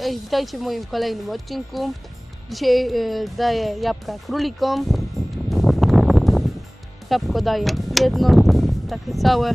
Cześć, witajcie w moim kolejnym odcinku. Dzisiaj y, daję jabłka królikom. Jabłko daję jedno, takie całe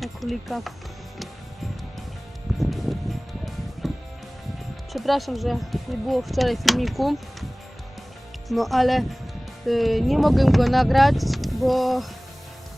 na królika. Przepraszam, że nie było wczoraj filmiku, no ale y, nie mogę go nagrać, bo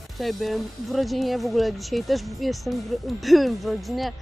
tutaj byłem w rodzinie, w ogóle dzisiaj też jestem, w, byłem w rodzinie.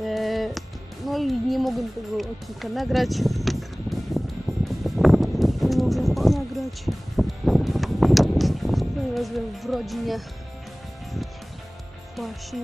E, No i nie mogłem tego odcinka nagrać. Nie mogłem go nagrać. Ponieważ byłem w rodzinie. Właśnie.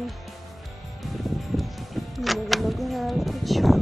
Nie mogłem go nagrać.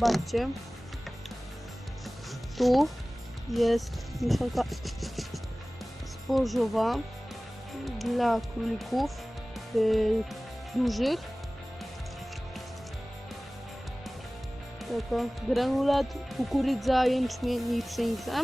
Zobaczcie. Tu jest mieszanka spożowa dla królików y, dużych. Taka granulat, kukurydza, jęczmień i pszenica.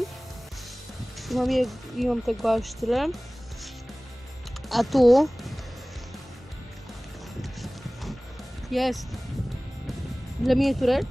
I Mam, je, i mam tego aż tyle. A tu jest dla miniaturek,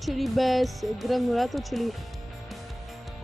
czyli bez granulatu, czyli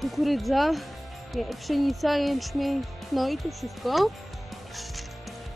kukurydza, pszenica, jęczmień, no i to wszystko.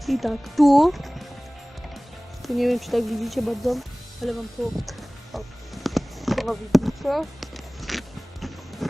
I tak, tu, tu nie wiem czy tak widzicie bardzo, ale wam to, o, chyba widzicie.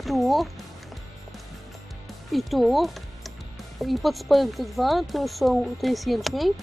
Tu i tu i pod spodem te dwa to są, to jest jęczmień.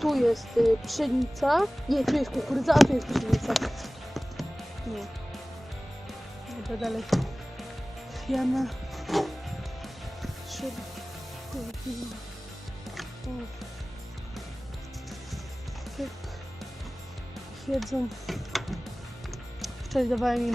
Tu jest y, pszenica, nie, tu jest kukurydza, a tu jest pszenica. Nie. Dobra, dalej. Jana. O. Tak. Jedzą. Wczoraj dawałem im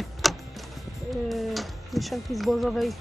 yy, mieszanki zbożowej.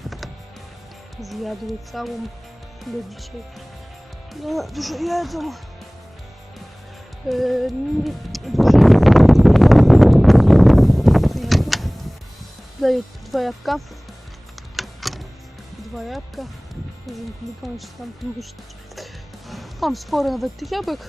Zjadły całą do dzisiaj. No, dużo jedzą. Yy, Daję dwa jabłka. Dwa jabłka. Jeszcze tam pomóżcie. Mam sporo nawet tych jabłek.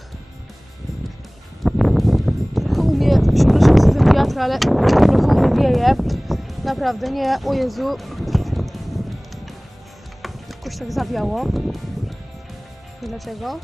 Trochę umie, przepraszam za ten wiatr, ale trochę umie wieje. Naprawdę, nie, o Jezu. Jakoś tak zawiało. Nie dlaczego.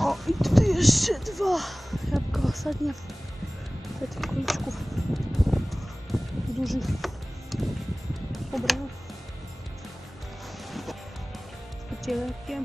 O, i tutaj jeszcze dwa jabłka ostatnie tych kuliczków dużych. Lekkie.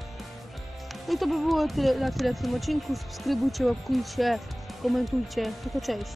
No i to by było tyle, na tyle w tym odcinku. Subskrybujcie, łapkujcie, komentujcie. No to cześć.